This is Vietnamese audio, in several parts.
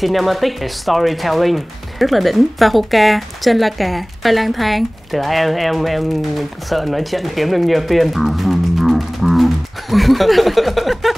cinematic storytelling. Rất là đỉnh. Và hồ ca trên la cà và lang thang. Từ em em em sợ nói chuyện kiếm được nhiều tiền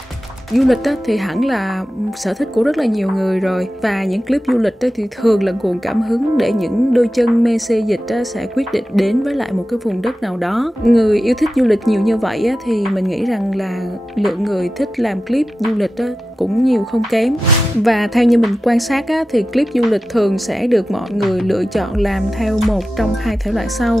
du lịch á, thì hẳn là sở thích của rất là nhiều người rồi. Và những clip du lịch á, thì thường là nguồn cảm hứng để những đôi chân mê xê dịch á, sẽ quyết định đến với lại một cái vùng đất nào đó. Người yêu thích du lịch nhiều như vậy á, thì mình nghĩ rằng là lượng người thích làm clip du lịch á, cũng nhiều không kém. Và theo như mình quan sát á, thì clip du lịch thường sẽ được mọi người lựa chọn làm theo một trong hai thể loại sau.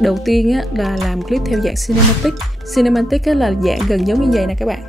Đầu tiên á, là làm clip theo dạng cinematic. Cinematic á, là dạng gần giống như vậy nè các bạn.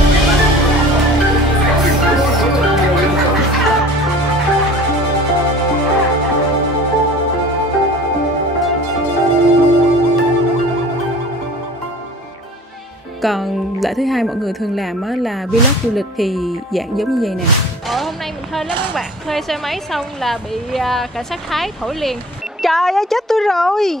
Loại thứ hai mọi người thường làm á, là vlog du lịch thì dạng giống như vậy nè. Ờ, hôm nay mình thuê lắm các bạn. Thuê xe máy xong là bị à, cảnh sát Thái thổi liền. Trời ơi chết tôi rồi.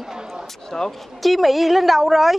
Sao? Chi mị lên đầu rồi.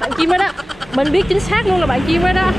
Bạn chim đó đó. Mình biết chính xác luôn là bạn chim đó đó.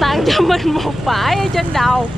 Tặng cho mình một vải ở trên đầu.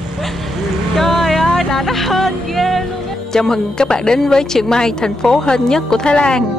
Trời ơi là nó hên ghê luôn á. Chào mừng các bạn đến với Chiang Mai, thành phố hên nhất của Thái Lan.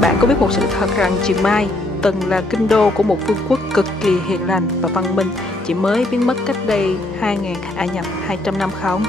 Bạn có biết một sự thật rằng Chiang Mai từng là kinh đô của một vương quốc cực kỳ hiền lành và văn minh chỉ mới biến mất cách đây 2.000, à nhập 200 năm không?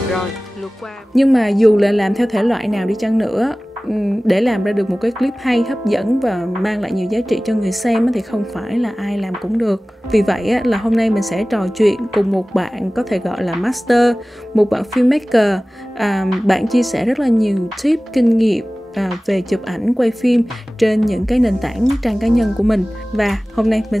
Rồi, lượt qua. Nhưng mà dù là làm theo thể loại nào đi chăng nữa ừ, để làm ra được một cái clip hay hấp dẫn và mang lại nhiều giá trị cho người xem thì không phải là ai làm cũng được. Vì vậy là hôm nay mình sẽ trò chuyện cùng một bạn có thể gọi là master một bạn filmmaker. À, bạn chia sẻ rất là nhiều tip kinh nghiệm à, về chụp ảnh quay phim trên những cái nền tảng trang cá nhân của mình. Và hôm nay mình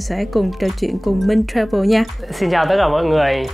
sẽ cùng trò chuyện cùng Minh Travel nha. Xin chào tất cả mọi người.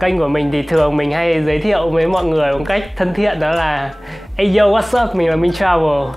Kênh của mình thì thường mình hay giới thiệu với mọi người một cách thân thiện đó là Hey yo, what's up? Mình là Minh Travel.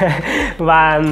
Và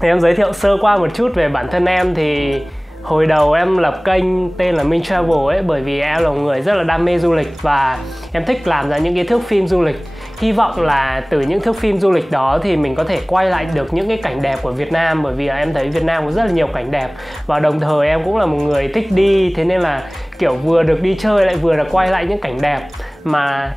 thì em giới thiệu sơ qua một chút về bản thân em. Thì Hồi đầu em lập kênh tên là Minh Travel ấy bởi vì em là một người rất là đam mê du lịch và em thích làm ra những cái thước phim du lịch hy vọng là từ những thước phim du lịch đó thì mình có thể quay lại được những cái cảnh đẹp của Việt Nam, bởi vì là em thấy Việt Nam có rất là nhiều cảnh đẹp. Và đồng thời em cũng là một người thích đi, thế nên là, kiểu, vừa được đi chơi lại vừa là quay lại những cảnh đẹp. Mà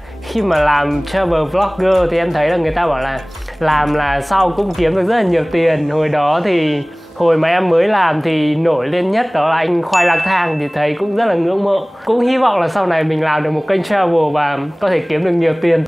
khi mà làm travel vlogger thì em thấy là người ta bảo là làm là sau cũng kiếm được rất là nhiều tiền. Hồi đó thì, hồi mà em mới làm thì nổi lên nhất đó là anh khoai lang thang thì thấy cũng rất là ngưỡng mộ. Cũng hy vọng là sau này mình làm được một kênh travel và có thể kiếm được nhiều tiền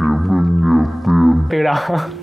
từ đó.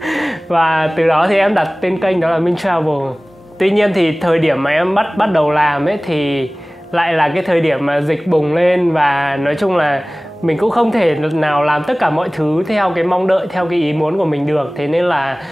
Và từ đó thì em đặt tên kênh đó là Minh Travel. Tuy nhiên thì thời điểm mà em bắt bắt đầu làm ấy thì lại là cái thời điểm mà dịch bùng lên và nói chung là mình cũng không thể nào làm tất cả mọi thứ theo cái mong đợi, theo cái ý muốn của mình được. Thế nên là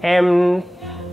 em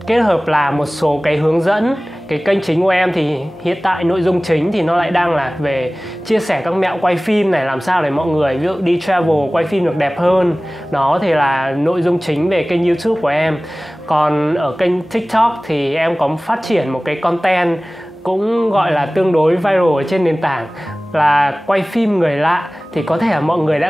kết hợp làm một số cái hướng dẫn cái kênh chính của em thì hiện tại nội dung chính thì nó lại đang là về chia sẻ các mẹo quay phim này, làm sao để mọi người, ví dụ đi travel, quay phim được đẹp hơn. Đó thì là nội dung chính về kênh youtube của em. Còn ở kênh tiktok thì em có phát triển một cái content cũng gọi là tương đối viral ở trên nền tảng là quay phim người lạ thì có thể là mọi người đã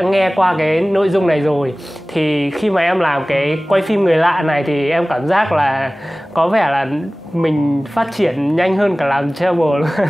nghe qua cái nội dung này rồi. Thì khi mà em làm cái quay phim người lạ này thì em cảm giác là có vẻ là mình phát triển nhanh hơn cả làm travel luôn.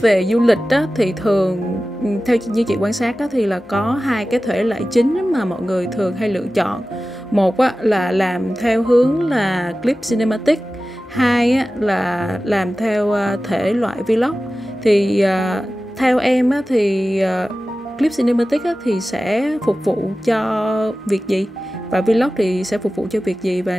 Về du lịch á, thì thường theo như chị quan sát á, thì là có hai cái thể loại chính mà mọi người thường hay lựa chọn. Một á, là làm theo hướng là clip cinematic. Hai á, là làm theo à, thể loại vlog. Thì uh, theo em á, thì uh, clip cinematic á, thì sẽ phục vụ cho việc gì? Và vlog thì sẽ phục vụ cho việc gì? Và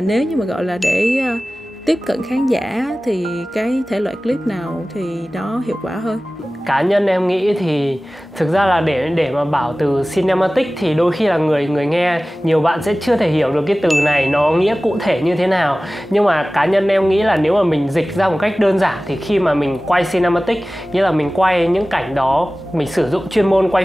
nếu như mà gọi là để uh, tiếp cận khán giả thì cái thể loại clip nào thì nó hiệu quả hơn? Cá nhân em nghĩ thì thực ra là để để mà bảo từ cinematic thì đôi khi là người người nghe, nhiều bạn sẽ chưa thể hiểu được cái từ này nó nghĩa cụ thể như thế nào. Nhưng mà cá nhân em nghĩ là nếu mà mình dịch ra một cách đơn giản thì khi mà mình quay cinematic như là mình quay những cảnh đó, mình sử dụng chuyên môn quay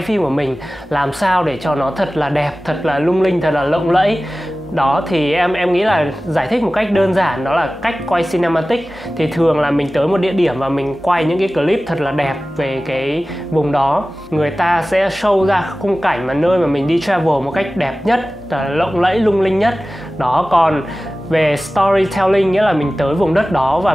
phim của mình, làm sao để cho nó thật là đẹp, thật là lung linh, thật là lộng lẫy đó, thì em em nghĩ là giải thích một cách đơn giản, đó là cách quay cinematic. Thì thường là mình tới một địa điểm và mình quay những cái clip thật là đẹp về cái vùng đó. Người ta sẽ show ra khung cảnh mà nơi mà mình đi travel một cách đẹp nhất, là lộng lẫy, lung linh nhất. Đó, còn về storytelling nghĩa là mình tới vùng đất đó và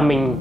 mình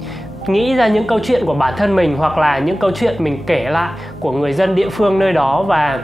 nghĩ ra những câu chuyện của bản thân mình hoặc là những câu chuyện mình kể lại của người dân địa phương nơi đó. Và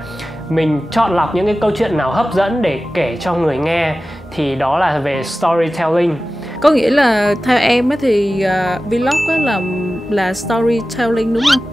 mình chọn lọc những cái câu chuyện nào hấp dẫn để kể cho người nghe thì đó là về storytelling có nghĩa là theo em ấy thì uh, vlog là là storytelling đúng không?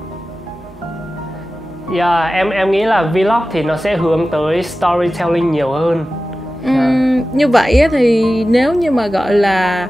Yeah, dạ, em em nghĩ là vlog thì nó sẽ hướng tới storytelling nhiều hơn. Uhm, như vậy á, thì nếu như mà gọi là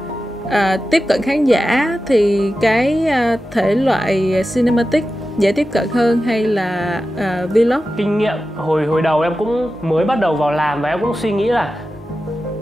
à, tiếp cận khán giả thì cái à, thể loại cinematic dễ tiếp cận hơn hay là uh, vlog kinh nghiệm hồi hồi đầu em cũng mới bắt đầu vào làm và em cũng suy nghĩ là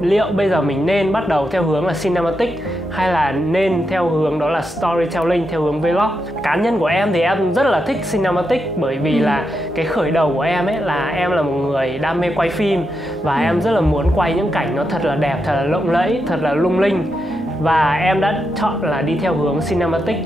liệu bây giờ mình nên bắt đầu theo hướng là cinematic hay là nên theo hướng đó là storytelling theo hướng vlog cá nhân của em thì em rất là thích cinematic bởi vì ừ. là cái khởi đầu của em ấy là em là một người đam mê quay phim và ừ. em rất là muốn quay những cảnh nó thật là đẹp thật là lộng lẫy thật là lung linh và em đã chọn là đi theo hướng cinematic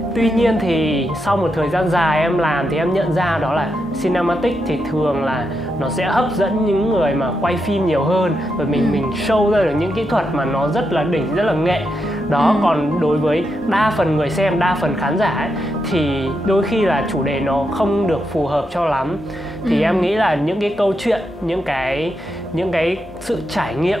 tuy nhiên thì sau một thời gian dài em làm thì em nhận ra đó là cinematic thì thường là nó sẽ hấp dẫn những người mà quay phim nhiều hơn và mình ừ. mình show ra được những kỹ thuật mà nó rất là đỉnh rất là nghệ đó ừ. còn đối với đa phần người xem đa phần khán giả ấy, thì đôi khi là chủ đề nó không được phù hợp cho lắm thì ừ. em nghĩ là những cái câu chuyện những cái những cái sự trải nghiệm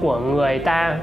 của người ta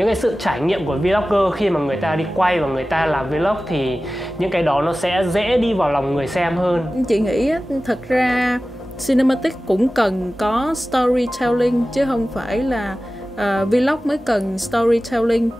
những cái sự trải nghiệm của vlogger khi mà người ta đi quay và người ta làm vlog thì những cái đó nó sẽ dễ đi vào lòng người xem hơn chị nghĩ thật ra cinematic cũng cần có storytelling chứ không phải là uh, vlog mới cần storytelling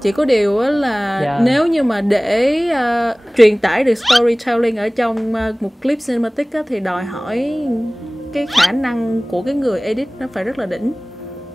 chỉ có điều là yeah. Dạ. nếu như mà để uh, truyền tải được storytelling ở trong uh, một clip cinematic á, thì đòi hỏi cái khả năng của cái người edit nó phải rất là đỉnh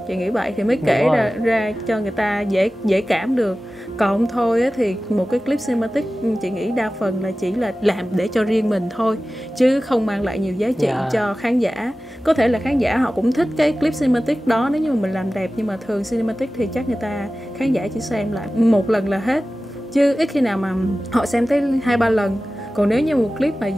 chị nghĩ vậy thì mới kể ra ra cho người ta dễ dễ cảm được còn thôi á, thì một cái clip cinematic chị nghĩ đa phần là chỉ là làm để cho riêng mình thôi chứ không mang lại nhiều giá trị yeah. Dạ. cho khán giả có thể là khán giả họ cũng thích cái clip cinematic đó nếu như mà mình làm đẹp nhưng mà thường cinematic thì chắc người ta khán giả chỉ xem lại một lần là hết chứ ít khi nào mà họ xem tới hai ba lần còn nếu như một clip mà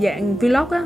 dạng vlog á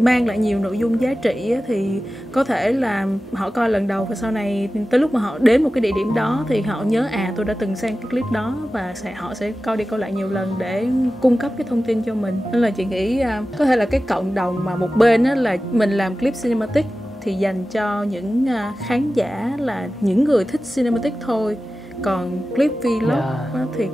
mang lại nhiều nội dung giá trị á, thì có thể là họ coi lần đầu và sau này tới lúc mà họ đến một cái địa điểm đó thì họ nhớ à tôi đã từng xem cái clip đó và sẽ họ sẽ coi đi coi lại nhiều lần để cung cấp cái thông tin cho mình nên là chị nghĩ à, có thể là cái cộng đồng mà một bên á, là mình làm clip cinematic thì dành cho những à, khán giả là những người thích cinematic thôi còn clip vlog yeah. Dạ. thì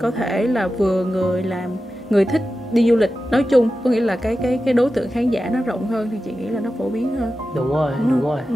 có thể là vừa người làm người thích đi du lịch nói chung có nghĩa là cái cái cái đối tượng khán giả nó rộng hơn thì chị nghĩ là nó phổ biến hơn. Đúng rồi đúng, đúng rồi. Ừ.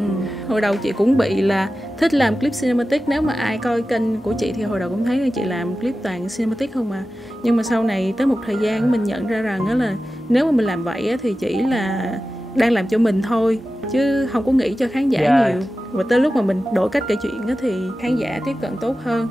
hồi đầu chị cũng bị là thích làm clip cinematic nếu mà ai coi kênh của chị thì hồi đầu cũng thấy là chị làm clip toàn cinematic không mà nhưng mà sau này tới một thời gian mình nhận ra rằng đó là nếu mà mình làm vậy thì chỉ là đang làm cho mình thôi chứ không có nghĩ cho khán giả yeah. nhiều. Và tới lúc mà mình đổi cách kể chuyện thì khán giả tiếp cận tốt hơn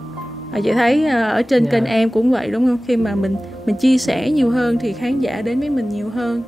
à, chị thấy ờ, ở trên yeah. kênh dạ. em cũng vậy đúng không khi mà mình mình chia sẻ nhiều hơn thì khán giả đến với mình nhiều hơn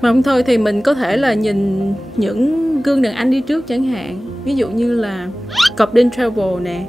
mà không thôi thì mình có thể là nhìn những gương đàn anh đi trước chẳng hạn ví dụ như là cọp đen travel nè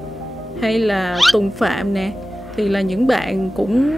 hay là tùng phạm nè thì là những bạn cũng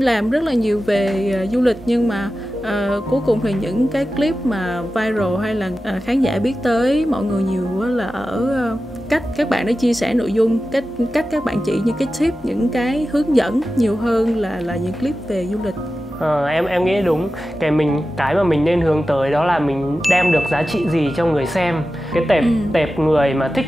làm rất là nhiều về uh, du lịch nhưng mà uh, cuối cùng thì những cái clip mà viral hay là uh, khán giả biết tới mọi người nhiều là ở uh, cách các bạn đã chia sẻ nội dung cách cách các bạn chỉ những cái tip những cái hướng dẫn nhiều hơn là là những clip về du lịch. À, em em nghĩ đúng. Cái mình cái mà mình nên hướng tới đó là mình đem được giá trị gì cho người xem. Cái tệp ừ. tệp người mà thích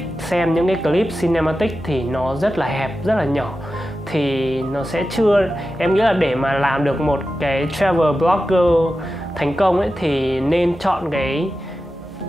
xem những cái clip cinematic thì nó rất là hẹp rất là nhỏ thì nó sẽ chưa em nghĩ là để mà làm được một cái travel blogger thành công ấy thì nên chọn cái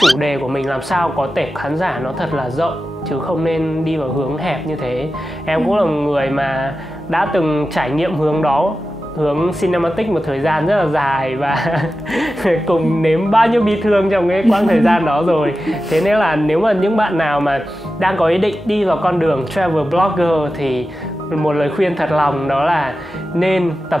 chủ đề của mình làm sao có tệp khán giả nó thật là rộng chứ không nên đi vào hướng hẹp như thế. Em cũng là một người mà đã từng trải nghiệm hướng đó hướng cinematic một thời gian rất là dài và cùng nếm bao nhiêu bi thương trong cái quãng thời gian đó rồi. Thế nên là nếu mà những bạn nào mà đang có ý định đi vào con đường travel blogger thì một lời khuyên thật lòng đó là nên tập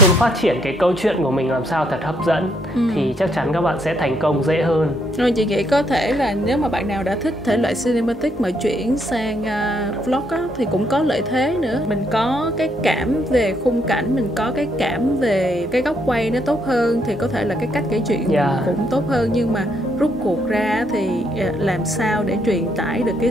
trung phát triển cái câu chuyện của mình làm sao thật hấp dẫn ừ. thì chắc chắn các bạn sẽ thành công dễ hơn. Rồi chị nghĩ có thể là nếu mà bạn nào đã thích thể loại cinematic mà chuyển sang uh, vlog á, thì cũng có lợi thế nữa. Mình có cái cảm về khung cảnh, mình có cái cảm về cái góc quay nó tốt hơn thì có thể là cái cách kể chuyện yeah. Dạ. cũng tốt hơn nhưng mà rút cuộc ra thì uh, làm sao để truyền tải được cái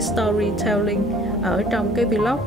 storytelling ở trong cái vlog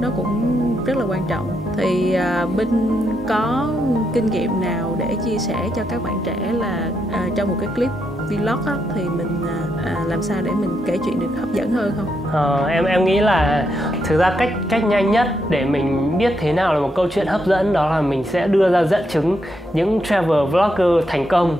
nó cũng rất là quan trọng thì à, Minh có kinh nghiệm nào để chia sẻ cho các bạn trẻ là à, trong một cái clip vlog á, thì mình à, à, làm sao để mình kể chuyện được hấp dẫn hơn không? Ờ, em em nghĩ là thực ra cách cách nhanh nhất để mình biết thế nào là một câu chuyện hấp dẫn đó là mình sẽ đưa ra dẫn chứng những travel vlogger thành công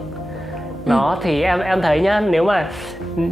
nó ừ. thì em em thấy nhá nếu mà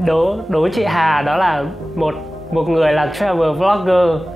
đố đố chị Hà đó là một một người là travel vlogger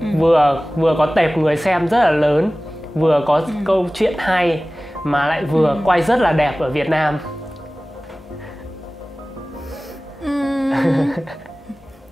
ừ. vừa vừa có tệp người xem rất là lớn vừa có ừ. câu chuyện hay mà lại vừa ừ. quay rất là đẹp ở Việt Nam ừ.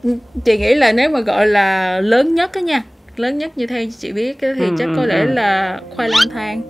chị nghĩ là nếu mà gọi là lớn nhất á nha lớn nhất như theo chị biết thì ừ, chắc có ừ, lẽ ừ. là khoai lang thang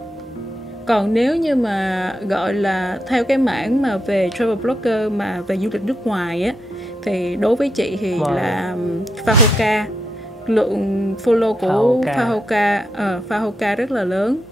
còn nếu như mà gọi là theo cái mảng mà về travel blogger mà về du lịch nước ngoài á thì đối với chị thì wow. là Fahoka lượng follow của Fahoka uh, Fahoka rất là lớn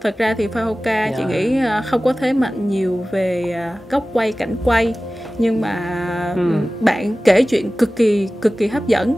thật ra thì Fahoka yeah. chị dạ. nghĩ uh, không có thế mạnh nhiều về uh, góc quay cảnh quay nhưng mà ừ. bạn kể chuyện cực kỳ cực kỳ hấp dẫn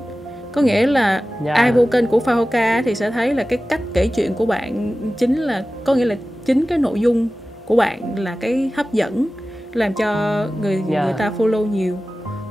có nghĩa là yeah. Dạ. ai vô kênh của Fahoka thì sẽ thấy là cái cách kể chuyện của bạn chính là có nghĩa là chính cái nội dung của bạn là cái hấp dẫn làm cho người yeah. Dạ. người ta follow nhiều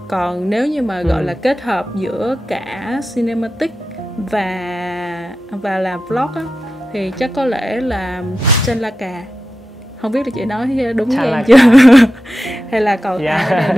còn nếu như mà gọi ừ. là kết hợp giữa cả cinematic và và làm vlog á thì chắc có lẽ là trên la cà không biết là chị nói đúng em chưa hay là còn yeah.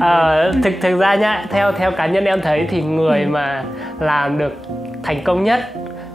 à, thực thực ra nhá theo theo cá nhân em thấy thì người ừ. mà làm được thành công nhất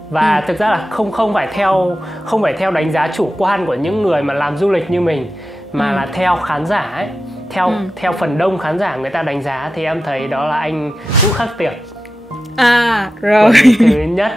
và ừ. thực ra là không không phải theo không phải theo đánh giá chủ quan của những người mà làm du lịch như mình mà ừ. là theo khán giả ấy theo ừ. theo phần đông khán giả người ta đánh giá thì em thấy đó là anh Vũ Khắc Tiệp à rồi thứ nhất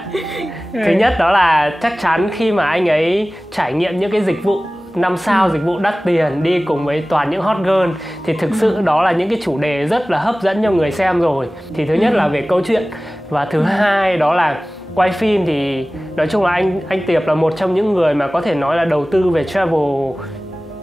thứ nhất đó là chắc chắn khi mà anh ấy trải nghiệm những cái dịch vụ năm sao ừ. dịch vụ đắt tiền đi cùng với toàn những hot girl thì thực ừ. sự đó là những cái chủ đề rất là hấp dẫn cho người xem rồi thì thứ nhất ừ. là về câu chuyện và thứ ừ. hai đó là quay phim thì nói chung là anh anh Tiệp là một trong những người mà có thể nói là đầu tư về travel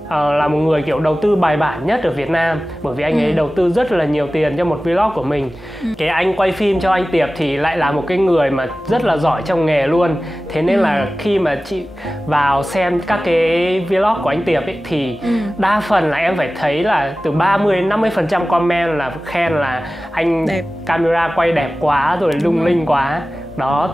uh, là một người kiểu đầu tư bài bản nhất ở Việt Nam bởi vì anh ừ. ấy đầu tư rất là nhiều tiền cho một vlog của mình ừ. cái anh quay phim cho anh Tiệp thì lại là một cái người mà rất là giỏi trong nghề luôn thế nên ừ. là khi mà chị vào xem các cái vlog của anh Tiệp ấy thì ừ. đa phần là em phải thấy là từ 30 50 phần trăm comment là khen là anh đẹp. camera quay đẹp quá rồi lung ừ. linh quá đó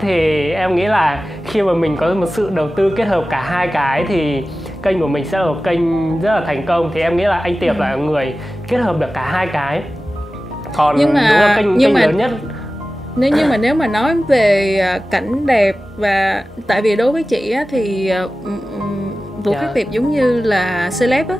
thì em nghĩ là khi mà mình có một sự đầu tư kết hợp cả hai cái thì kênh của mình sẽ là kênh rất là thành công thì em nghĩ là anh Tiệp ừ. là người kết hợp được cả hai cái còn nhưng mà, đúng là kênh, nhưng kênh mà... lớn nhất nếu như mà nếu mà nói về à, cảnh đẹp và tại vì đối với chị á, thì à, vũ yeah. khắc tiệp giống như là celeb á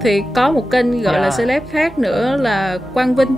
thì có một kênh gọi yeah. là celeb khác nữa là quang vinh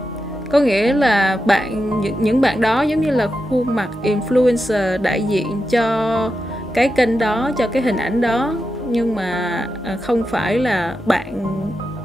có nghĩa là bạn những bạn đó giống như là khuôn mặt influencer đại diện cho cái kênh đó cho cái hình ảnh đó nhưng mà à, không phải là bạn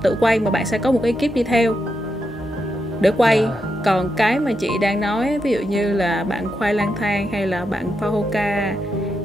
tự quay mà bạn sẽ có một ekip đi theo để quay. Dạ. còn cái mà chị đang nói ví dụ như là bạn khoai lang thang hay là bạn Fahoka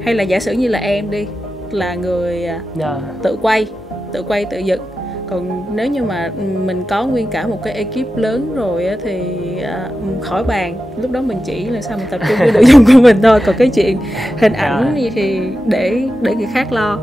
hay là giả sử như là em đi là người yeah. Dạ. tự quay tự quay tự dựng còn nếu như mà mình có nguyên cả một cái ekip lớn rồi á, thì à, khỏi bàn lúc đó mình chỉ là sao mình tập trung với nội dung của mình thôi còn cái chuyện hình ảnh yeah. thì để để người khác lo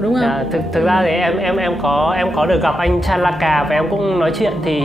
đúng không? À, thực thực ra thì em em em có em có được gặp anh Chan Laka và em cũng nói chuyện thì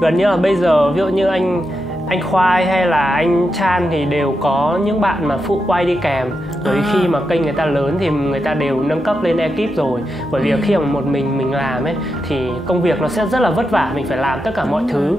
gần như là bây giờ ví dụ như anh anh Khoai hay là anh Chan thì đều có những bạn mà phụ quay đi kèm rồi à. khi mà kênh người ta lớn thì người ta đều nâng cấp lên ekip rồi bởi vì ừ. khi mà một mình mình làm ấy thì công việc nó sẽ rất là vất vả mình phải làm tất cả mọi ừ. thứ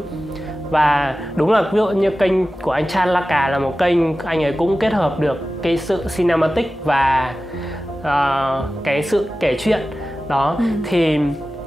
và đúng là ví dụ như kênh của anh Chan Laka là một kênh anh ấy cũng kết hợp được cái sự cinematic và uh, cái sự kể chuyện đó ừ. thì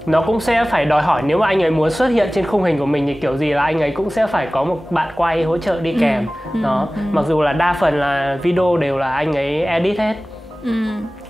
nó cũng sẽ phải đòi hỏi nếu mà anh ấy muốn xuất hiện trên khung hình của mình thì kiểu gì là anh ấy cũng sẽ phải có một bạn quay hỗ trợ đi ừ. kèm ừ. đó ừ. mặc dù là đa phần là video đều là anh ấy edit hết ừ.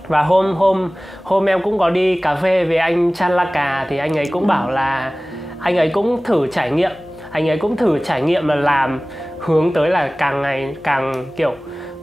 và hôm hôm hôm em cũng có đi cà phê với anh Chan Laka thì anh ấy cũng ừ. bảo là anh ấy cũng thử trải nghiệm anh ấy cũng thử trải nghiệm là làm hướng tới là càng ngày càng kiểu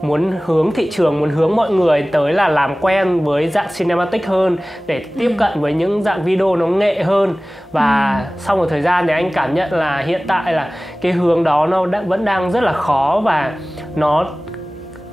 muốn hướng thị trường muốn hướng mọi người tới là làm quen với dạng cinematic hơn để tiếp ừ. cận với những dạng video nó nghệ hơn và ừ. sau một thời gian thì anh cảm nhận là hiện tại là cái hướng đó nó đã, vẫn đang rất là khó và nó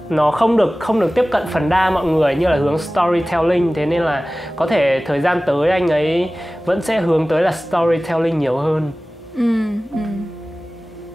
nó không được không được tiếp cận phần đa mọi người như là hướng storytelling thế nên là có thể thời gian tới anh ấy vẫn sẽ hướng tới là storytelling nhiều hơn ừ, ừ.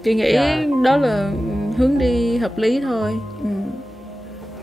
chị nghĩ yeah. Dạ. đó là hướng đi hợp lý thôi ừ.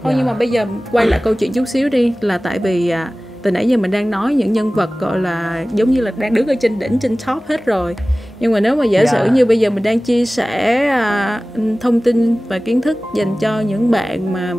Thôi yeah. nhưng mà dạ. bây giờ quay lại câu chuyện chút xíu đi là tại vì à, từ nãy giờ mình đang nói những nhân vật gọi là giống như là đang đứng ở trên đỉnh trên top hết rồi nhưng mà nếu mà giả yeah. sử dạ. như bây giờ mình đang chia sẻ à, thông tin và kiến thức dành cho những bạn mà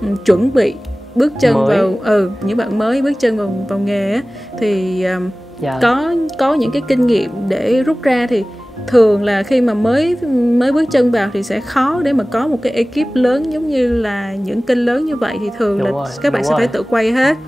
um, chuẩn bị bước chân mới. vào ừ những bạn mới bước chân vào vào nghề á, thì um, yeah. có có những cái kinh nghiệm để rút ra thì thường là khi mà mới mới bước chân vào thì sẽ khó để mà có một cái ekip lớn giống như là những kênh lớn như vậy thì thường đúng là rồi, các bạn sẽ rồi. phải tự quay hết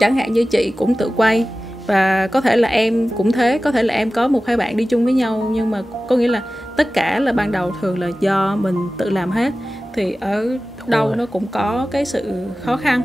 chẳng hạn như chị cũng tự quay và có thể là em cũng thế có thể là em có một hai bạn đi chung với nhau nhưng mà có nghĩa là tất cả là ban đầu thường là do mình tự làm hết thì ở đâu rồi. nó cũng có cái sự khó khăn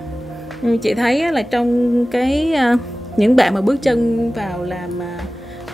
chị thấy là trong cái uh, những bạn mà bước chân vào làm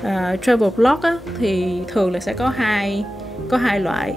uh, travel blog á, thì thường là sẽ có hai có hai loại.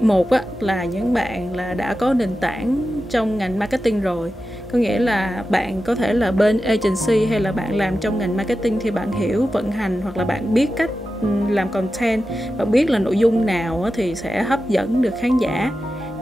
Một á, là những bạn là đã có nền tảng trong ngành marketing rồi. Có nghĩa là bạn có thể là bên agency hay là bạn làm trong ngành marketing thì bạn hiểu vận hành hoặc là bạn biết cách ừ, làm content và biết là nội dung nào á, thì sẽ hấp dẫn được khán giả.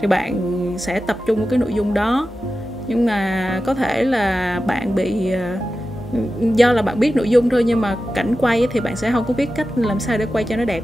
Thì bạn sẽ tập trung vào cái nội dung đó. Nhưng mà có thể là bạn bị uh, do là bạn biết nội dung thôi nhưng mà cảnh quay thì bạn sẽ không có biết cách làm sao để quay cho nó đẹp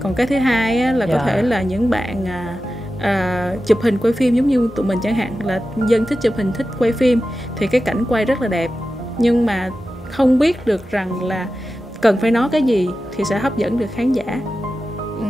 còn cái thứ hai là yeah. có dạ. thể là những bạn à, à, chụp hình quay phim giống như tụi mình chẳng hạn là dân thích chụp hình thích quay phim thì cái cảnh quay rất là đẹp nhưng mà không biết được rằng là cần phải nói cái gì thì sẽ hấp dẫn được khán giả ừ,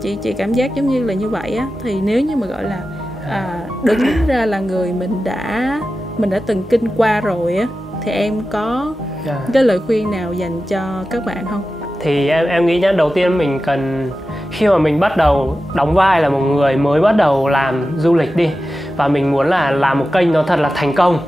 chị chị cảm giác giống như là như vậy á thì nếu như mà gọi là à, đứng ra là người mình đã mình đã từng kinh qua rồi á thì em có yeah. Dạ. cái lời khuyên nào dành cho các bạn không thì em em nghĩ nhá đầu tiên mình cần khi mà mình bắt đầu đóng vai là một người mới bắt đầu làm du lịch đi và mình muốn là làm một kênh nó thật là thành công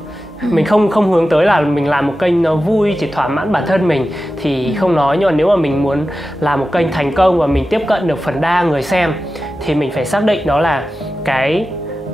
ừ. mình không không hướng tới là mình làm một kênh nó vui chỉ thỏa mãn bản thân mình thì ừ. không nói nhưng mà nếu mà mình muốn làm một kênh thành công và mình tiếp cận được phần đa người xem thì mình phải xác định đó là cái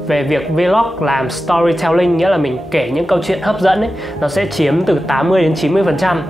về việc vlog làm storytelling nghĩa là mình kể những câu chuyện hấp dẫn ấy nó sẽ chiếm từ 80 đến 90 phần trăm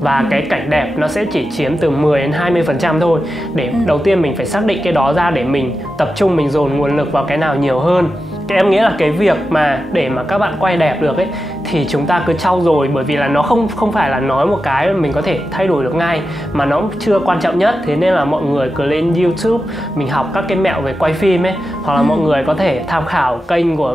và ừ. cái cảnh đẹp nó sẽ chỉ chiếm từ 10 đến 20 phần trăm thôi để ừ. đầu tiên mình phải xác định cái đó ra để mình tập trung mình dồn nguồn lực vào cái nào nhiều hơn thì em nghĩ là cái việc mà để mà các bạn quay đẹp được ấy thì chúng ta cứ trau dồi. Bởi vì là nó không không phải là nói một cái mình có thể thay đổi được ngay mà nó chưa quan trọng nhất. Thế nên là mọi người cứ lên YouTube mình học các cái mẹo về quay phim ấy hoặc là ừ. mọi người có thể tham khảo kênh của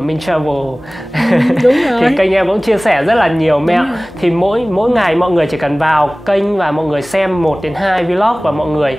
Minh Travel. Ừ, đúng rồi. thì kênh em cũng chia sẻ rất là nhiều mẹo. thì mỗi mỗi ngày mọi người chỉ cần vào kênh và mọi người xem 1 đến 2 vlog và mọi người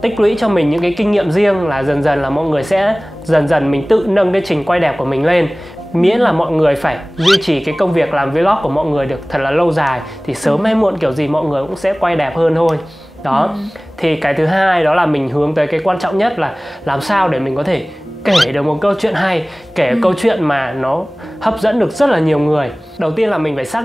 tích lũy cho mình những cái kinh nghiệm riêng là dần dần là mọi người sẽ dần dần mình tự nâng cái trình quay đẹp của mình lên. Miễn là mọi người phải duy trì cái công việc làm vlog của mọi người được thật là lâu dài thì sớm hay muộn kiểu gì mọi người cũng sẽ quay đẹp hơn thôi. Đó. Ừ. thì cái thứ hai đó là mình hướng tới cái quan trọng nhất là làm sao để mình có thể kể được một câu chuyện hay kể ừ. câu chuyện mà nó hấp dẫn được rất là nhiều người. Đầu tiên là mình phải xác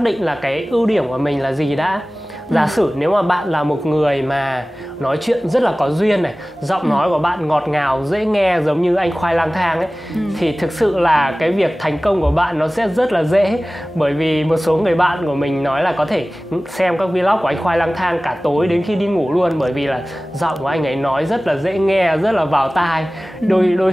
định là cái ưu điểm của mình là gì đã giả ừ. sử nếu mà bạn là một người mà nói chuyện rất là có duyên này giọng ừ. nói của bạn ngọt ngào dễ nghe giống như anh khoai lang thang ấy ừ. thì thực sự là cái việc thành công của bạn nó sẽ rất là dễ bởi vì một số người bạn của mình nói là có thể xem các vlog của anh khoai lang thang cả tối đến khi đi ngủ luôn bởi vì là giọng của anh ấy nói rất là dễ nghe rất là vào tai ừ. đôi đôi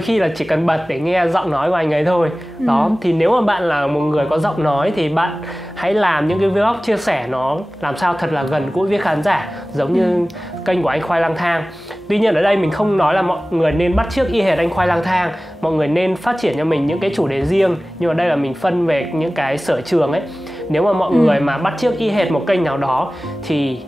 khi là chỉ cần bật để nghe giọng nói của anh ấy thôi ừ. đó thì nếu mà bạn là một người có giọng nói thì bạn hãy làm những cái vlog chia sẻ nó làm sao thật là gần gũi với khán giả giống như kênh của anh khoai lang thang. Tuy nhiên ở đây mình không nói là mọi người nên bắt chước y hệt anh khoai lang thang mọi người nên phát triển cho mình những cái chủ đề riêng. Nhưng mà đây là mình phân về những cái sở trường ấy. Nếu mà mọi ừ. người mà bắt chước y hệt một kênh nào đó thì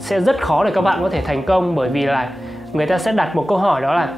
sẽ rất khó để các bạn có thể thành công. Bởi vì là người ta sẽ đặt một câu hỏi đó là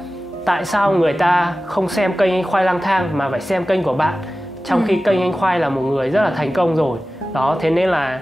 tại sao người ta không xem kênh anh khoai lang thang mà phải xem kênh của bạn trong ừ. khi kênh anh khoai là một người rất là thành công rồi đó thế nên là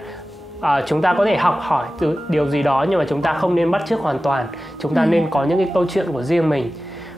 à, chúng ta có thể học hỏi từ điều gì đó nhưng mà chúng ta không nên bắt chước hoàn toàn chúng ta ừ. nên có những cái câu chuyện của riêng mình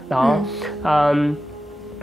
đó ừ. à,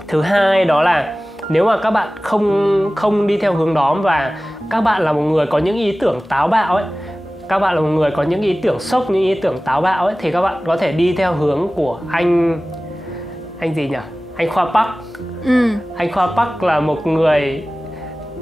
thứ hai đó là nếu mà các bạn không không đi theo hướng đó và các bạn là một người có những ý tưởng táo bạo ấy các bạn là một người có những ý tưởng sốc những ý tưởng táo bạo ấy thì các bạn có thể đi theo hướng của anh anh gì nhỉ anh khoa park. Ừ. anh khoa park là một người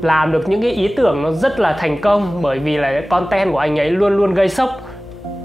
làm được những cái ý tưởng nó rất là thành công bởi vì là content của anh ấy luôn luôn gây sốc.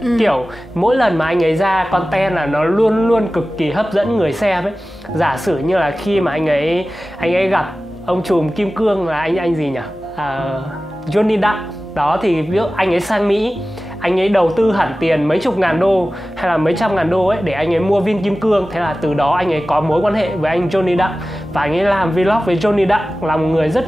Ừ. kiểu mỗi lần mà anh ấy ra content là nó luôn luôn cực kỳ hấp dẫn người xem ấy. Giả sử như là khi mà anh ấy anh ấy gặp ông trùm kim cương là anh anh gì nhỉ? À, Johnny Depp. Đó thì ví dụ anh ấy sang Mỹ anh ấy đầu tư hẳn tiền mấy chục ngàn đô hay là mấy trăm ngàn đô ấy để anh ấy mua viên kim cương. Thế là từ đó anh ấy có mối quan hệ với anh Johnny Depp. Và anh ấy làm vlog với Johnny Depp là một người rất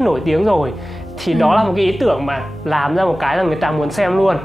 nổi tiếng rồi. Thì ừ. đó là một cái ý tưởng mà làm ra một cái là người ta muốn xem luôn.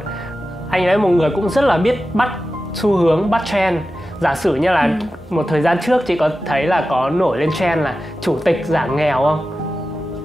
Anh ấy một người cũng rất là biết bắt xu hướng bắt trend. Giả sử như là ừ. một thời gian trước chị có thấy là có nổi lên trend là chủ tịch giảm nghèo không?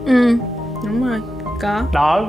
Ừ đúng rồi có đó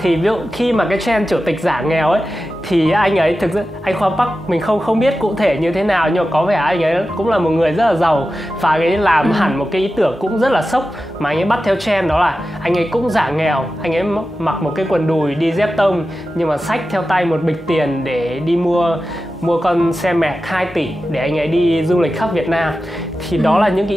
thì ví dụ khi mà cái trend chủ tịch giả nghèo ấy thì anh ấy thực sự anh khoa bắc mình không không biết cụ thể như thế nào nhưng mà có vẻ anh ấy cũng là một người rất là giàu và anh ấy làm ừ. hẳn một cái ý tưởng cũng rất là sốc mà anh ấy bắt theo trend đó là anh ấy cũng giả nghèo anh ấy mặc một cái quần đùi đi dép tông nhưng mà xách theo tay một bịch tiền để đi mua mua con xe mẹt 2 tỷ để anh ấy đi du lịch khắp Việt Nam thì ừ. đó là những cái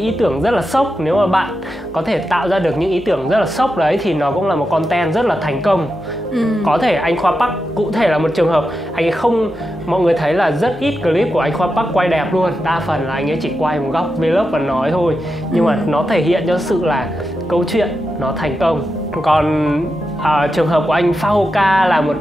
ý tưởng rất là sốc nếu mà bạn có thể tạo ra được những ý tưởng rất là sốc đấy thì nó cũng là một content rất là thành công ừ. có thể anh Khoa Park cụ thể là một trường hợp anh ấy không mọi người thấy là rất ít clip của anh Khoa Park quay đẹp luôn đa phần là anh ấy chỉ quay một góc vlog và nói thôi nhưng ừ. mà nó thể hiện cho sự là câu chuyện nó thành công còn à, trường hợp của anh Fahoka là một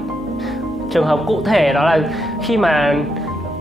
trường hợp cụ thể đó là khi mà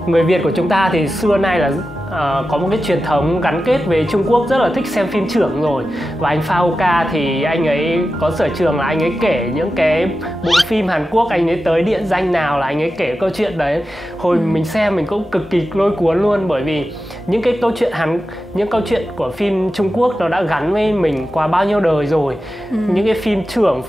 người Việt của chúng ta thì xưa nay là uh, có một cái truyền thống gắn kết về Trung Quốc rất là thích xem phim trưởng rồi và anh Faoka thì anh ấy có sở trường là anh ấy kể những cái bộ phim Hàn Quốc anh ấy tới địa danh nào là anh ấy kể câu chuyện đấy hồi ừ. mình xem mình cũng cực kỳ lôi cuốn luôn bởi vì những cái câu chuyện Hàn những câu chuyện của phim Trung Quốc nó đã gắn với mình qua bao nhiêu đời rồi ừ. những cái phim trưởng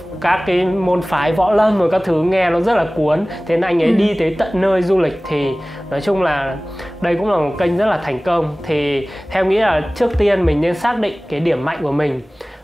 các cái môn phái võ lâm rồi các thứ nghe nó rất là cuốn thế nên anh ấy ừ. đi tới tận nơi du lịch thì nói chung là đây cũng là một kênh rất là thành công thì theo nghĩ là trước tiên mình nên xác định cái điểm mạnh của mình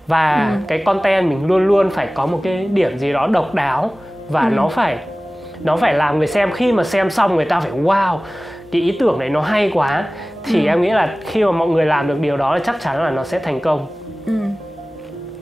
và ừ. cái content mình luôn luôn phải có một cái điểm gì đó độc đáo và ừ. nó phải nó phải làm người xem khi mà xem xong người ta phải wow cái ý tưởng này nó hay quá thì ừ. em nghĩ là khi mà mọi người làm được điều đó thì chắc chắn là nó sẽ thành công ừ.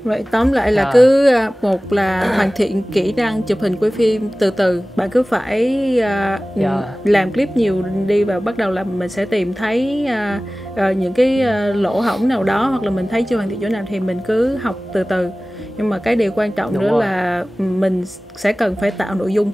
Vậy tóm lại là à. cứ à, một là hoàn thiện kỹ năng chụp hình quay phim từ từ bạn cứ phải uh, yeah. Dạ. làm clip nhiều đi và bắt đầu là mình sẽ tìm thấy uh, uh, những cái uh, lỗ hổng nào đó hoặc là mình thấy chưa hoàn thiện chỗ nào thì mình cứ học từ từ nhưng mà cái điều quan trọng Đúng nữa rồi. là mình sẽ cần phải tạo nội dung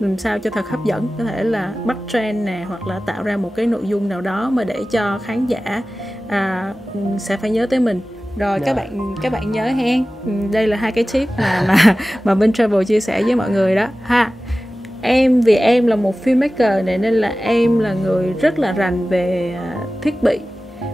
làm sao cho thật hấp dẫn. Có thể là bắt trend nè hoặc là tạo ra một cái nội dung nào đó mà để cho khán giả à, sẽ phải nhớ tới mình. Rồi yeah. các dạ. bạn các bạn nhớ hen ừ, đây là hai cái tip mà mà mà bên travel chia sẻ với mọi người đó. Ha em vì em là một filmmaker này nên là em là người rất là rành về à, thiết bị.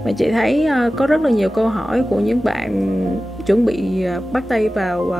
Mà chị thấy à, có rất là nhiều câu hỏi của những bạn chuẩn bị à, bắt tay vào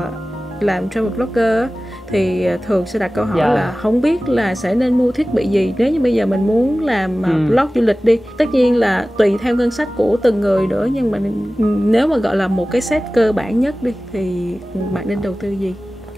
làm travel blogger thì à, thường sẽ đặt câu hỏi yeah. Dạ. là không biết là sẽ nên mua thiết bị gì nếu như bây giờ mình muốn làm à, ừ. blog du lịch đi tất nhiên là tùy theo ngân sách của từng người nữa nhưng mà nếu mà gọi là một cái set cơ bản nhất đi thì bạn nên đầu tư gì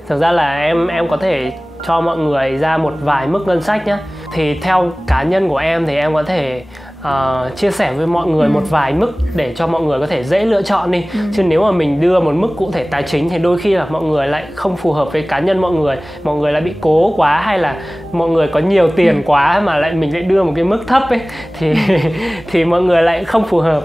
thực ra là em em có thể cho mọi người ra một vài mức ngân sách nhé thì theo cá nhân của em thì em có thể uh, chia sẻ với mọi người ừ. một vài mức để cho mọi người có thể dễ lựa chọn đi ừ. chứ nếu mà mình đưa một mức cụ thể tài chính thì đôi khi là mọi người lại không phù hợp với cá nhân mọi người mọi người lại bị cố quá hay là mọi người có nhiều tiền ừ. quá mà lại mình lại đưa một cái mức thấp ấy thì ừ. thì mọi người lại không phù hợp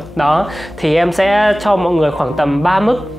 đó thì em sẽ cho mọi người khoảng tầm 3 mức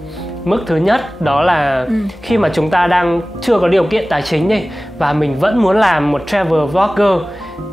mức thứ nhất đó là ừ. khi mà chúng ta đang chưa có điều kiện tài chính đi và mình vẫn muốn làm một travel vlogger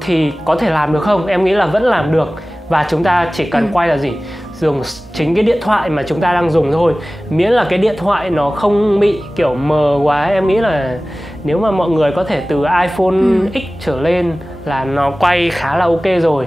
thì có thể làm được không? Em nghĩ là vẫn làm được. Và chúng ta chỉ cần ừ. quay là gì? Dùng chính cái điện thoại mà chúng ta đang dùng thôi. Miễn là cái điện thoại nó không bị kiểu mờ quá em nghĩ là nếu mà mọi người có thể từ iPhone ừ. X trở lên là nó quay khá là ok rồi.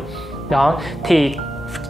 Đó thì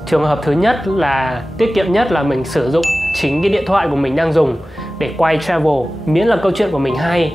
trường hợp thứ nhất là tiết kiệm nhất là mình sử dụng chính cái điện thoại của mình đang dùng để quay travel. Miễn là câu chuyện của mình hay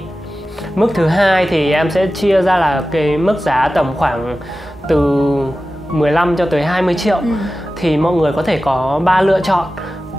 mức thứ hai thì em sẽ chia ra là cái mức giá tầm khoảng từ 15 cho tới 20 triệu. Ừ. thì mọi người có thể có ba lựa chọn.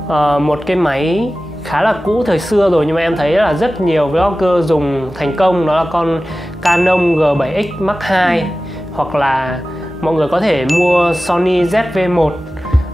Uh, một cái máy khá là cũ thời xưa rồi nhưng mà em thấy là rất nhiều vlogger dùng thành công đó là con Canon G7X Mark II ừ. hoặc là mọi người có thể mua Sony ZV1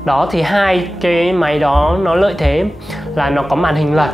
đó thì hai cái máy đó nó lợi thế là nó có màn hình lật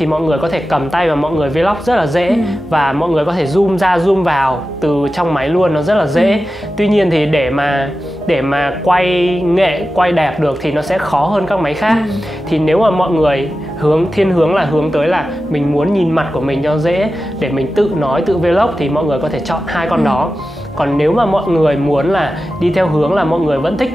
thì mọi người có thể cầm tay và mọi người vlog rất là dễ ừ. và mọi người có thể zoom ra zoom vào từ trong máy luôn nó rất là dễ ừ. tuy nhiên thì để mà để mà quay nghệ quay đẹp được thì nó sẽ khó hơn các máy khác ừ. thì nếu mà mọi người hướng thiên hướng là hướng tới là mình muốn nhìn mặt của mình cho dễ để mình tự nói tự vlog thì mọi người có thể chọn hai con ừ. đó còn nếu mà mọi người muốn là đi theo hướng là mọi người vẫn thích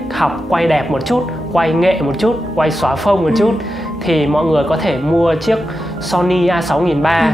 học quay đẹp một chút quay nghệ một chút quay xóa phông một ừ. chút thì mọi người có thể mua chiếc Sony A6300 ừ.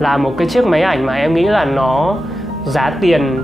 là một cái chiếc máy ảnh mà em nghĩ là nó giá tiền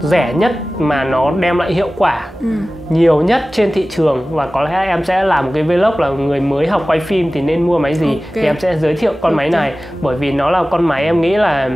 rẻ nhất mà nó đem lại hiệu quả ừ. nhiều nhất trên thị trường và có lẽ em sẽ làm một cái vlog là người mới học quay phim thì nên mua máy gì okay. thì em sẽ giới thiệu con okay. máy này bởi vì nó là con máy em nghĩ là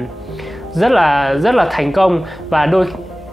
rất là rất là thành công và đôi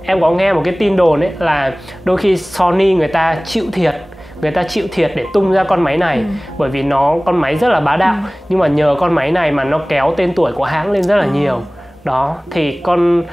em có nghe một cái tin đồn ấy là đôi khi Sony người ta chịu thiệt người ta chịu thiệt để tung ra con máy này ừ. bởi vì nó con máy rất là bá đạo ừ. nhưng mà nhờ con máy này mà nó kéo tên tuổi của hãng lên rất là ừ. nhiều đó thì con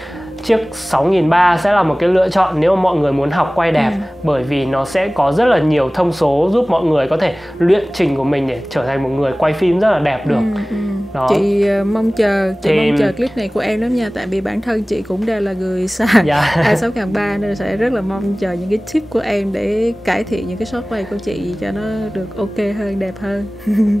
chiếc 6003 sẽ là một cái lựa chọn nếu mà mọi người muốn học quay đẹp ừ. bởi vì nó sẽ có rất là nhiều thông số giúp mọi người có thể luyện trình của mình để trở thành một người quay phim rất là đẹp được. Ừ, ừ. Đó. Chị uh, mong chờ chị thì... mong chờ clip này của em lắm nha tại vì bản thân chị cũng đang là người xài dạ. A6003 nên sẽ rất là mong chờ những cái tip của em để cải thiện những cái shot quay của chị cho nó được ok hơn đẹp hơn.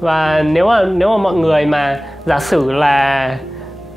Và nếu mà nếu mà mọi người mà giả sử là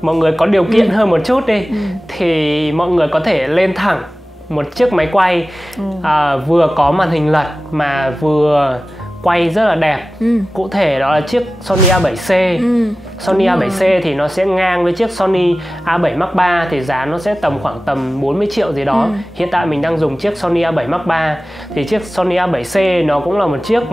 mọi người có điều kiện ừ. hơn một chút đi ừ. thì mọi người có thể lên thẳng một chiếc máy quay ừ. à, vừa có màn hình lật mà vừa quay rất là đẹp ừ. cụ thể đó là chiếc Sony A7C ừ. Sony Đúng A7C rồi. thì nó sẽ ngang với chiếc Sony A7 Mark III thì giá nó sẽ tầm khoảng tầm 40 triệu gì đó. Ừ. Hiện tại mình đang dùng chiếc Sony A7 Mark III thì chiếc Sony A7C nó cũng là một chiếc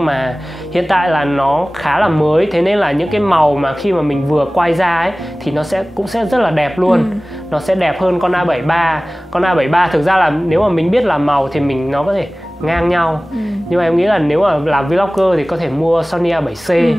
mà hiện tại là nó khá là mới thế nên là những cái màu mà khi mà mình vừa quay ra ấy thì nó sẽ cũng sẽ rất là đẹp luôn. Ừ. Nó sẽ đẹp hơn con A73. Con A73 thực ra là nếu mà mình biết làm màu thì mình nó có thể ngang nhau. Ừ. Nhưng mà em nghĩ là nếu mà làm vlogger thì có thể mua Sony A7C. Ừ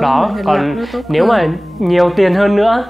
đó còn nếu mà nhiều tiền hơn nữa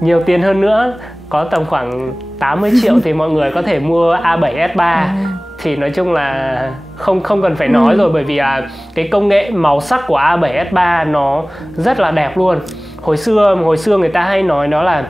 nhiều tiền hơn nữa có tầm khoảng 80 triệu thì mọi người có thể mua A7S3 à. thì nói chung là không không cần phải ừ. nói rồi bởi vì à, cái công nghệ màu sắc của A7S3 nó rất là đẹp luôn hồi xưa hồi xưa người ta hay nói đó là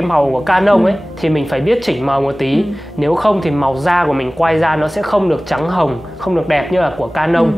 cái màu của Canon ừ. ấy thì mình phải biết chỉnh màu một tí ừ. nếu không thì màu da của mình quay ra nó sẽ không được trắng hồng không được đẹp như là của Canon ừ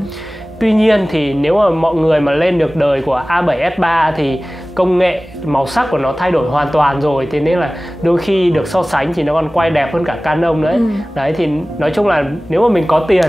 Tuy nhiên thì nếu mà mọi người mà lên được đời của A7S3 thì công nghệ màu sắc của nó thay đổi hoàn toàn rồi thế nên là đôi khi được so sánh thì nó còn quay đẹp hơn cả Canon nữa. Ừ. Đấy thì nói chung là nếu mà mình có tiền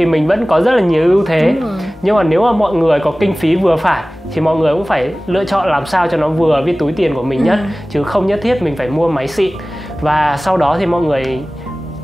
thì mình vẫn có rất là nhiều ưu thế. Nhưng mà nếu mà mọi người có kinh phí vừa phải thì mọi người cũng phải lựa chọn làm sao cho nó vừa với túi tiền của mình ừ. nhất chứ không nhất thiết mình phải mua máy xịn. Và sau đó thì mọi người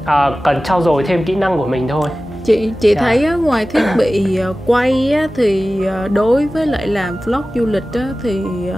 à, cần trau dồi thêm kỹ năng của mình thôi chị chị yeah. Dạ. thấy á, ngoài thiết bị ờ, quay á, thì ờ, đối với lại làm vlog du lịch á, thì uh,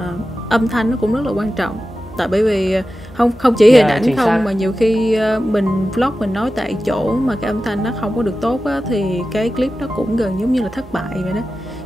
âm thanh nó cũng rất là quan trọng tại bởi vì không không chỉ hình yeah, dạ, ảnh không xác. mà nhiều khi mình vlog mình nói tại chỗ mà cái âm thanh nó không có được tốt á, thì cái clip nó cũng gần giống như là thất bại vậy đó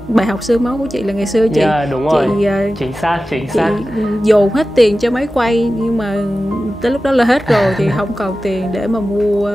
bài học xương máu của chị là ngày xưa chị yeah, đúng rồi. chị chính xác chính chị xác dồn hết tiền cho máy quay nhưng mà tới lúc đó là hết rồi thì không còn tiền để mà mua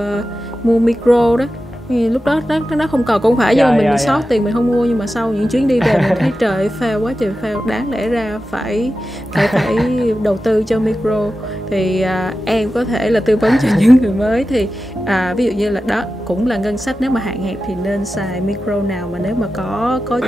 mua micro đó thì lúc đó nó nó không còn cũng phải Dạ, mà mình dạ, bị sót tiền mình không mua nhưng mà sau những chuyến đi về mình thấy trời fail quá trời fail đáng lẽ ra phải phải phải đầu tư cho micro thì à, em có thể là tư vấn cho những người mới thì à, ví dụ như là đó cũng là ngân sách nếu mà hạn hẹp thì nên xài micro nào mà nếu mà có có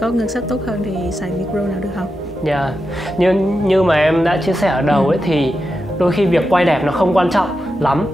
có ngân sách tốt hơn thì xài micro nào được không? Dạ. Như như mà em đã chia sẻ ở đầu Ừ. ấy thì đôi khi việc quay đẹp nó không quan trọng lắm.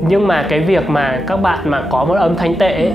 Nhưng mà cái việc mà các bạn mà có một âm thanh tệ ấy,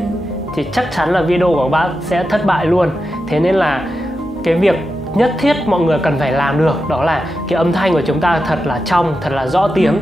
thì chắc chắn là video của các bạn sẽ thất bại luôn. Thế nên là cái việc nhất thiết mọi người cần phải làm được đó là cái âm thanh của chúng ta thật là trong, thật là rõ tiếng.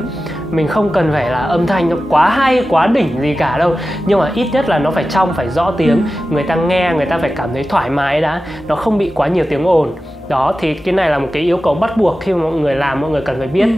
Mình không cần phải là âm thanh nó quá hay, quá đỉnh gì cả đâu. Nhưng mà ít nhất là nó phải trong, phải rõ tiếng. Người ta nghe, người ta phải cảm thấy thoải mái đã. Nó không bị quá nhiều tiếng ồn. Đó, thì cái này là một cái yêu cầu bắt buộc khi mà mọi người làm, mọi người cần phải biết.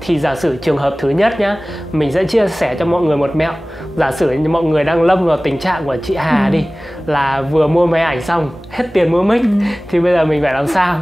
Thì giả sử trường hợp thứ nhất nhá Mình sẽ chia sẻ cho mọi người một mẹo. Giả sử như mọi người đang lâm vào tình trạng của chị Hà đi Là vừa mua máy ảnh xong, hết tiền mua mic Thì bây giờ mình phải làm sao?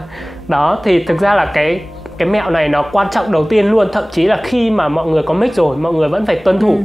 Đó, thì thực ra là cái cái mẹo này nó quan trọng đầu tiên luôn. Thậm chí là khi mà mọi người có mic rồi mọi người vẫn phải tuân thủ.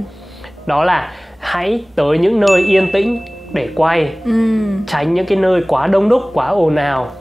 Đó là hãy tới những nơi yên tĩnh để quay. Ừ. tránh những cái nơi quá đông đúc quá ồn ào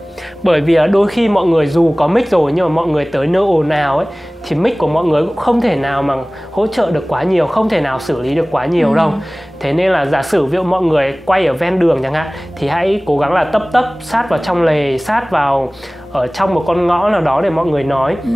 bởi vì là đôi khi mọi người dù có mic rồi nhưng mà mọi người tới nơi ồn ào ấy thì mic của mọi người cũng không thể nào mà hỗ trợ được quá nhiều không thể nào xử lý được quá nhiều đâu. Thế nên là giả sử ví dụ mọi người quay ở ven đường chẳng hạn thì hãy cố gắng là tấp tấp sát vào trong lề sát vào ở trong một con ngõ nào đó để mọi người nói. Ừ.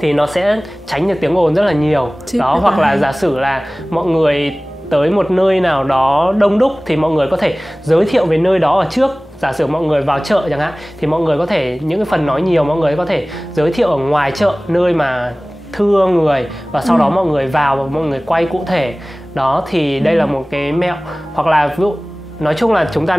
thì nó sẽ tránh được tiếng ồn rất là nhiều. Tip đó hoặc là giả sử là mọi người tới một nơi nào đó đông đúc thì mọi người có thể giới thiệu về nơi đó ở trước giả sử mọi người vào chợ chẳng hạn thì mọi người có thể những cái phần nói nhiều mọi người có thể giới thiệu ở ngoài chợ nơi mà thưa người và sau đó mọi người vào và mọi người quay cụ thể. Đó thì đây là một cái mẹo. Hoặc là ví dụ nói chung là chúng ta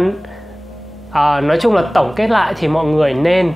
à, nói chung là tổng kết lại thì mọi người nên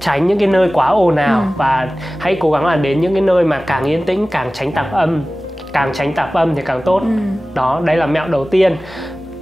tránh những cái nơi quá ồn ào Ừ. và hãy cố gắng là đến những cái nơi mà càng yên tĩnh càng tránh tạp âm càng tránh tạp âm thì càng tốt. Ừ. đó đây là mẹo đầu tiên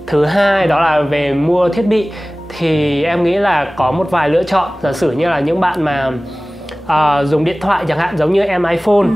thứ hai đó là về mua thiết bị. Thì em nghĩ là có một vài lựa chọn. Giả sử như là những bạn mà à, dùng điện thoại chẳng hạn giống như em iPhone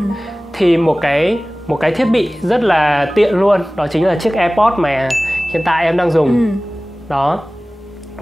thì một cái một cái thiết bị rất là tiện luôn. Đó chính là chiếc AirPods mà hiện tại em đang dùng. Ừ. đó.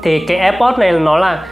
Thì cái AirPods này nó là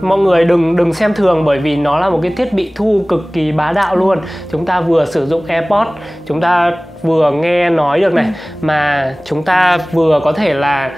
mọi người đừng đừng xem thường bởi vì nó là một cái thiết bị thu cực kỳ bá đạo luôn. Chúng ta vừa sử dụng AirPods chúng ta vừa nghe nói được này mà chúng ta vừa có thể là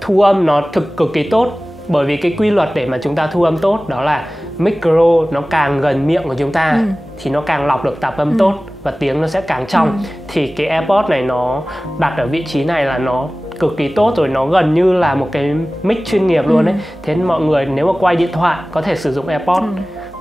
thu âm nó thực cực kỳ tốt. Bởi vì cái quy luật để mà chúng ta thu âm tốt đó là micro nó càng gần miệng của chúng ta Ừ. thì nó càng lọc được tạp âm tốt và tiếng nó sẽ càng trong. Thì cái AirPods này nó đặt ở vị trí này là nó cực kỳ tốt rồi nó gần như là một cái mic chuyên nghiệp luôn đấy thế nên mọi người nếu mà quay điện thoại có thể sử dụng AirPods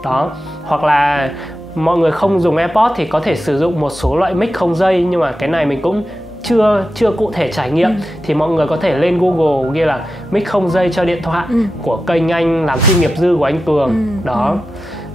đó hoặc là mọi người không dùng AirPods thì có thể sử dụng một số loại mic không dây nhưng mà cái này mình cũng chưa chưa cụ thể trải nghiệm. Thì mọi người có thể lên Google ghi là mic không dây cho điện thoại Ừ. của kênh anh làm phim nghiệp dư của anh Cường. Ừ, đó.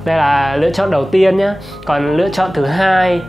Đây là lựa chọn đầu tiên nhé còn lựa chọn thứ hai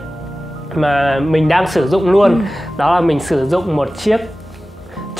mà mình đang sử dụng luôn Ừ. đó là mình sử dụng một chiếc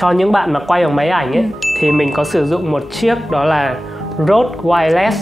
cho những bạn mà quay bằng máy ảnh ấy thì mình có sử dụng một chiếc đó là Rode Wireless.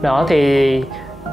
Đó thì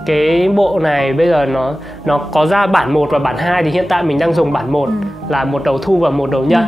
cái bộ này bây giờ nó nó có ra bản 1 và bản 2 thì hiện tại mình đang dùng bản 1 là một đầu thu và một đầu nhận.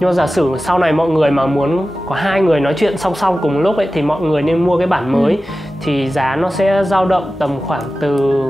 Nhưng mà giả sử sau này mọi người mà muốn có hai người nói chuyện song song cùng lúc ấy thì mọi người nên mua cái bản mới thì giá nó sẽ dao động tầm khoảng từ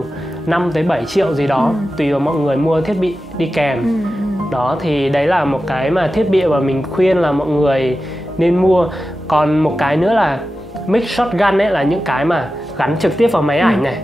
5 tới 7 triệu gì đó tùy vào mọi người mua thiết bị đi kèm. Ừ. đó thì đấy là một cái mà thiết bị mà mình khuyên là mọi người nên mua. Còn một cái nữa là mic shotgun ấy là những cái mà gắn trực tiếp vào máy ảnh này.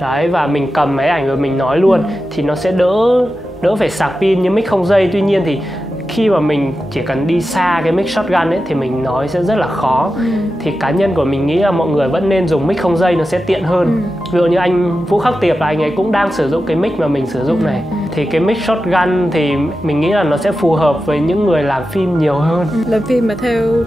Đấy và mình cầm máy ảnh rồi mình nói luôn thì nó sẽ đỡ đỡ phải sạc pin như mic không dây. Tuy nhiên thì khi mà mình chỉ cần đi xa cái mic shotgun ấy thì mình nói sẽ rất là khó. Thì cá nhân của mình nghĩ là mọi người vẫn nên dùng mic không dây nó sẽ tiện hơn. Ví dụ như anh Vũ Khắc Tiệp là anh ấy cũng đang sử dụng cái mic mà mình sử dụng này thì cái mic shotgun thì mình nghĩ là nó sẽ phù hợp với những người làm phim nhiều hơn làm phim mà theo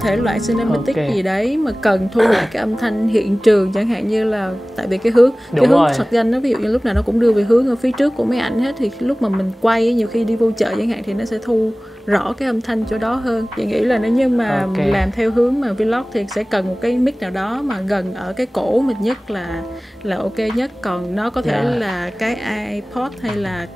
thể loại cinematic Ok. gì đấy mà cần thu lại cái âm thanh hiện trường chẳng hạn như là tại vì cái hướng cái Đúng hướng rồi. shotgun nó ví dụ như lúc nào nó cũng đưa về hướng ở phía trước của máy ảnh hết thì lúc mà mình quay nhiều khi đi vô chợ chẳng hạn thì nó sẽ thu rõ cái âm thanh chỗ đó hơn chị nghĩ là nếu như mà Ok. làm theo hướng mà vlog thì sẽ cần một cái mic nào đó mà gần ở cái cổ mình nhất là là ok nhất còn nó có thể Dạ. là cái iPod hay là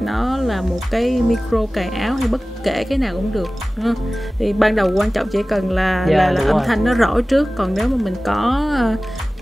nó là một cái micro cài áo hay bất kể cái nào cũng được đúng không? thì ban đầu quan trọng chỉ cần là Dạ, là, là âm rồi. thanh nó rõ trước còn nếu mà mình có ờ,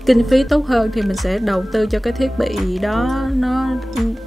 kinh phí tốt hơn thì mình sẽ đầu tư cho cái thiết bị đó nó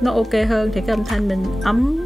nó ok hơn thì cái âm thanh mình ấm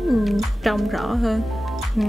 trong rõ hơn ừ.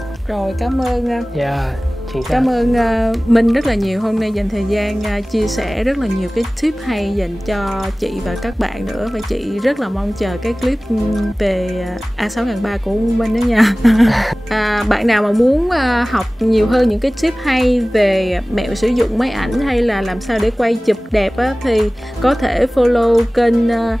rồi cảm ơn yeah chính xác Cảm ơn uh, Minh rất là nhiều hôm nay dành thời gian uh, chia sẻ rất là nhiều cái tip hay dành cho chị và các bạn nữa và chị rất là mong chờ cái clip um, về uh, A6003 của Minh đó nha. à, bạn nào mà muốn uh, học nhiều hơn những cái tip hay về mẹo sử dụng máy ảnh hay là làm sao để quay chụp đẹp á thì có thể follow kênh uh,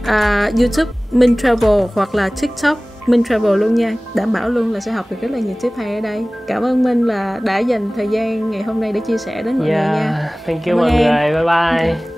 uh, YouTube Minh Travel hoặc là TikTok Minh Travel luôn nha. Đảm bảo luôn là sẽ học được rất là nhiều tip hay ở đây. Cảm ơn Minh là đã dành thời gian ngày hôm nay để chia sẻ đến mọi người nha. yeah thank you mọi người. Bye bye